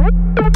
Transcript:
Bye.